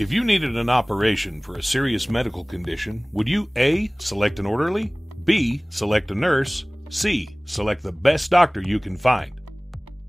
If you needed an operation for a serious medical condition, would you A. select an orderly, B. select a nurse, C. select the best doctor you can find?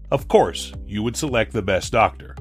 Of course, you would select the best doctor.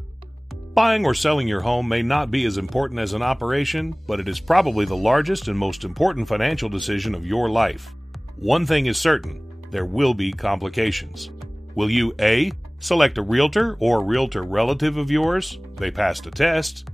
Buying or selling your home may not be as important as an operation, but it is probably the largest and most important financial decision of your life. One thing is certain there will be complications. Will you A. select a realtor or a realtor relative of yours? They passed a test.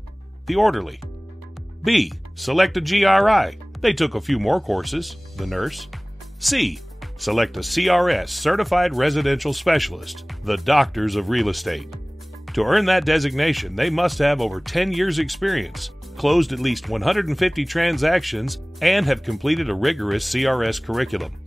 The orderly. B. Select a GRI. They took a few more courses. The nurse. C. Select a CRS, Certified Residential Specialist, the doctors of real estate. To earn that designation, they must have over 10 years' experience, closed at least 150 transactions, and have completed a rigorous CRS curriculum.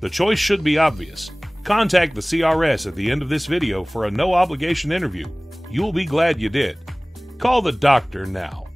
The choice should be obvious. Contact the CRS at the end of this video for a no obligation interview. You'll be glad you did. Call the doctor now.